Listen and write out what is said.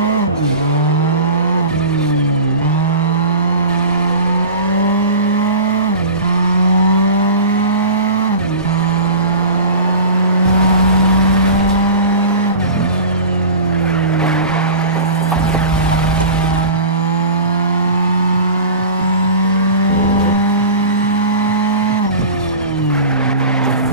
啊